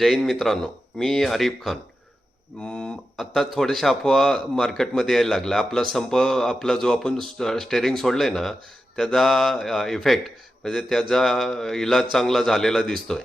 जैन मित्रांनो मी आरिफ खान. आत्ता थोड्याशा अफवा मार्केटमध्ये यायला लागला आपला संप आपला जो आपण स्टेरिंग सोडलं आहे ना त्याचा इफेक्ट म्हणजे त्याचा इलाज चांगला झालेला दिसतो आहे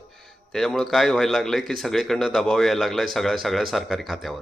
त्याच्यामुळं काय व्हायला लागलं आहे की सगळीकडनं दबाव यायला लागला आहे सगळ्या सगळ्या सरकारी खात्यावर.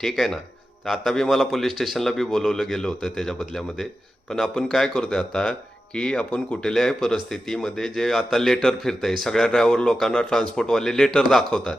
ठीक आहे ना? तर आता बी मला पोलीस स्टेशनला बी बोलवलं गेलं होतं त्याच्या बदल्यामध्ये. पण आपण काय करतोय आता की आपण कुठल्याही परिस्थितीमध्ये जे आता लेटर फिरतंय सगळ्या ड्रायव्हर लोकांना ट्रान्सपोर्टवाले लेटर दाखवतात.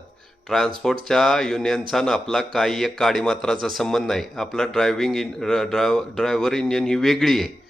ट्रान्सपोर्टच्या युनियनचा आपला काही एक काडीमात्राचा संबंध नाही. आपला driving in drive driver union ही वेगळी आहे.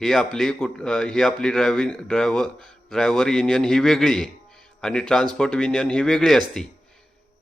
ही आपली कुठ ही आपली ड्रायव्हिंग ड्रायव्हर ड्रायव्हर युनियन ही वेगळी आहे. आणि ट्रान्सपोर्ट युनियन ही वेगळी असती.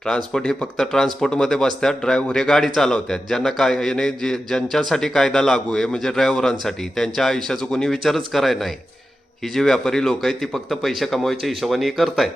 ट्रान्सपोर्ट हे फक्त ट्रान्सपोर्टमध्ये बसतात ड्रायव्हर हे गाडी चालवतात. ज्यांना काय याने जे ज्यांच्यासाठी कायदा लागू आहे म्हणजे ड्रायव्हरांसाठी त्यांच्या आयुष्याचा कोणी विचारच कराय नाही. ही जी व्यापारी लोक आहेत ती फक्त पैसे कमवायच्या हिशोबाने करतायत.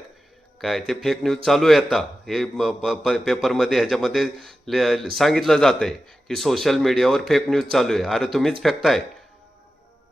काय ते फेक न्यूज चालू आहे आता. हे प- प- पेपरमध्ये ह्याच्यामध्ये ले- सांगितलं जातं आहे की सोशल मीडियावर फेक न्यूज चालू आहे. अरे तुम्हीच फेकताय.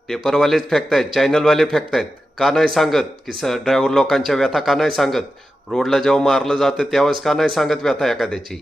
पेपरवालेच फेकतायत चॅनलवाले फेकतायत. का नाही सांगत? की स ड्रायव्हर लोकांच्या व्यथा का नाही सांगत? रोडला जेव्हा मारलं जातं त्यावेळेस का नाही सांगत व्यथा एखाद्याची?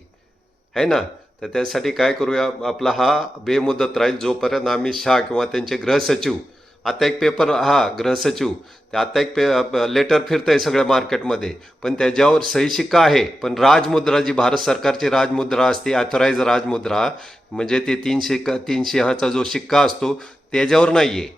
आहे ना? तर त्यासाठी काय करूया? आपला हा बेमुदत राहील. जोपर्यंत आम्ही शाह किंवा त्यांचे गृहसचिव आता एक पेपर हा गृहसचिव ते आता एक पे लेटर फिरतं आहे सगळ्या मार्केटमध्ये पण त्याच्यावर सही शिक्का आहे. पण राजमुद्रा जी भारत सरकारची राजमुद्रा असते ऑथोराईज राजमुद्रा म्हणजे ते तीन शिक्का तीन सिंहाचा जो शिक्का असतो त्याच्यावर नाही आहे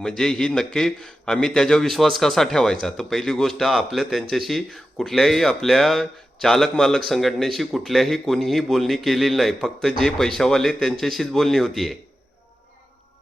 म्हणजे ही नक्की आम्ही त्याच्यावर विश्वास कसा ठेवायचा? तर पहिली गोष्ट आपल्या त्यांच्याशी कुठल्याही आपल्या चालक मालक संघटनेशी कुठल्याही कोणीही बोलणी केलेली नाही. फक्त जे पैशावाले त्यांच्याशीच बोलणी होती आहे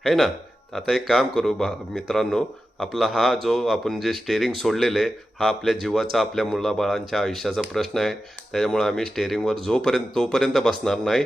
है ना? आता एक काम करू बा मित्रांनो आपला हा जो आपण जे स्टेअरिंग सोडलेलं आहे हा आपल्या जीवाचा आपल्या मुलाबाळांच्या आयुष्याचा प्रश्न आहे. त्याच्यामुळे आम्ही स्टेअरिंगवर जोपर्यंत तोपर्यंत बसणार नाही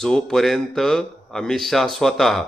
जोपर्यंत अमित शाह स्वतः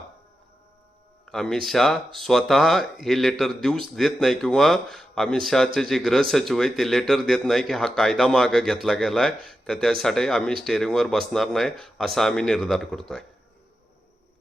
अमित शहा स्वतः हे लेटर देऊच देत नाही किंवा अमित शहाचे जे गृहसचिव आहे ते लेटर देत नाही की हा कायदा मागं घेतला गेला आहे तर त्यासाठी आम्ही स्टेअरिंगवर बसणार नाही असा आम्ही निर्धार करतो आहे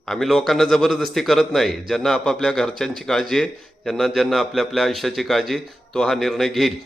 आम्ही लोकांना जबरदस्ती करत नाही. ज्यांना आपापल्या घरच्यांची काळजी आहे ज्यांना ज्यांना आपल्या आपल्या आयुष्याची काळजी तो हा निर्णय घेईल.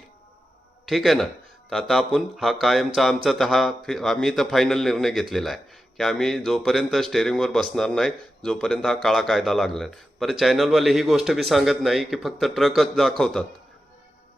ठीक आहे ना? तर आता आपण हा कायमचा आमचा तर हा फि- आम्ही तर फायनल निर्णय घेतलेला आहे. की आम्ही जोपर्यंत स्टेअरिंगवर बसणार नाही जोपर्यंत हा काळा कायदा लागला नाही. बरं चॅनलवाले ही गोष्ट बी सांगत नाही की फक्त ट्रकच दाखवतात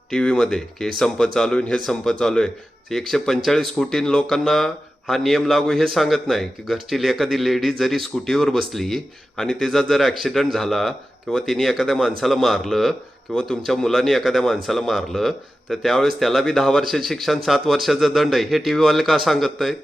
टी व्हीमध्ये की हे संप चालू आहे हे संप चालू आहे. एकशे पंचेचाळीस कोटी लोकांना हा नियम लागू हे सांगत नाही की घरची एखादी लेडी जरी स्कूटीवर बसली आणि तिचा जर ॲक्सिडेंट झाला किंवा तिने एखाद्या माणसाला मारलं किंवा तुमच्या मुलांनी एखाद्या माणसाला मारलं तर त्यावेळेस त्याला बी दहा वर्ष शिक्षण सात वर्षाचा दंड आहे. हे टी व्हीवाले का सांगत नाहीत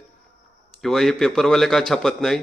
किंवा हे पेपरवाले का छापत नाही?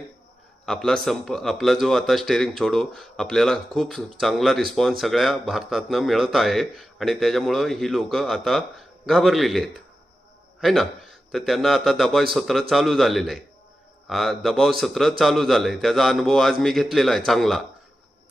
आपला संप आपला जो आता स्टेअरिंग छोडो आपल्याला खूप चांगला रिस्पॉन्स सगळ्या भारतातनं मिळत आहे आणि त्याच्यामुळं ही लोक आता घाबरलेली आहेत. है ना? तर त्यांना आता दबाव सत्र चालू झालेलं आहे. हा दबाव सत्र चालू झालं आहे त्याचा अनुभव आज मी घेतलेला आहे चांगला.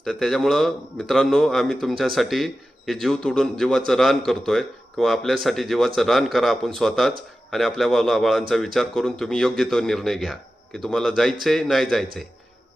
तर त्याच्यामुळं मित्रांनो आम्ही तुमच्यासाठी हे जीव तोडून जीवाचं रान करतोय किंवा आपल्यासाठी जीवाचं रान करा आपण स्वतःच आणि आपल्या बाला बाळांचा विचार करून तुम्ही योग्य तो निर्णय घ्या. की तुम्हाला जायचं आहे नाही जायचं आहे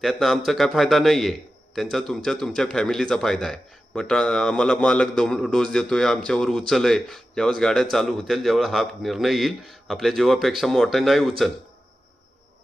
त्यातनं आमचा काय फायदा नाही आहे त्यांचा तुमच्या तुमच्या फॅमिलीचा फायदा आहे. मग ट्रा आम्हाला मालक दो डोस देतोय आमच्यावर उचल आहे ज्यावेळेस गाड्या चालू होतील ज्यावेळेस हा निर्णय येईल आपल्या जीवापेक्षा मोठं नाही उचल.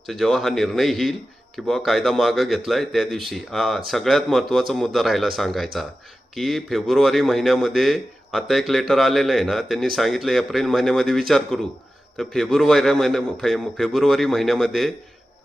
तर जेव्हा हा निर्णय येईल की बुवा कायदा मागं घेतलाय त्या दिवशी. हा सगळ्यात महत्त्वाचा मुद्दा राहिला सांगायचा. की फेब्रुवारी महिन्यामध्ये आता एक लेटर आलेलं आहे ना त्यांनी सांगितलं एप्रिल महिन्यामध्ये विचार करू. तर फेब्रुवारी महिन्या फे- फेब्रुवारी महिन्यामध्ये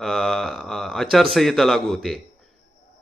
आचारसंहिता लागू होते.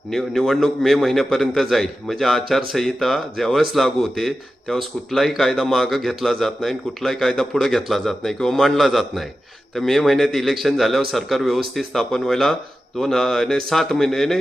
निव निवडणूक मे महिन्यापर्यंत जाईल. म्हणजे आचारसंहिता ज्यावेळेस लागू होते त्यावेळेस कुठलाही कायदा मागं घेतला जात नाही आणि कुठलाही कायदा पुढं घेतला जात नाही किंवा मांडला जात नाही. तर मे महिन्यात इलेक्शन झाल्यावर सरकार व्यवस्थित स्थापन व्हायला दोन आणि सात महिने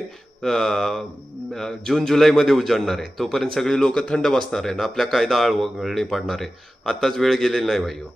जून जुलैमध्ये उजळणार आहे. तोपर्यंत सगळी लोक थंड बसणार आहे आणि आपल्या कायदा आळवळणी पाडणार आहे आत्ताच वेळ गेलेली नाही भाई हो.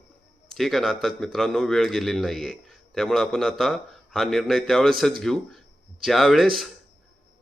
ठीक आहे ना आताच मित्रांनो वेळ गेलेली नाही आहे त्यामुळे आपण आता हा निर्णय त्यावेळेसच घेऊ. ज्यावेळेस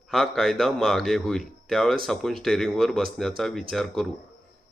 हा कायदा मागे होईल त्यावेळेस आपण स्टेरिंगवर बसण्याचा विचार करू.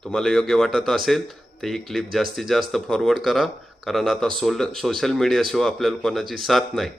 तुम्हाला योग्य वाटत असेल तर ही क्लिप जास्तीत जास्त फॉरवर्ड करा कारण आता सोल सोशल मीडियाशिवाय आपल्याला कोणाची साथ नाही.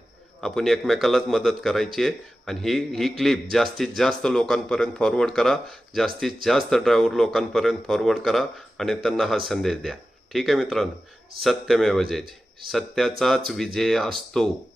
आपण एकमेकालाच मदत करायची आहे आणि ही ही क्लिप जास्तीत जास्त लोकांपर्यंत फॉरवर्ड करा जास्तीत जास्त ड्रायव्हर लोकांपर्यंत फॉरवर्ड करा आणि त्यांना हा संदेश द्या. ठीक आहे मित्रांनो? सत्यमेव जयते सत्याचाच विजय असतो.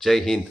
जय हिंद.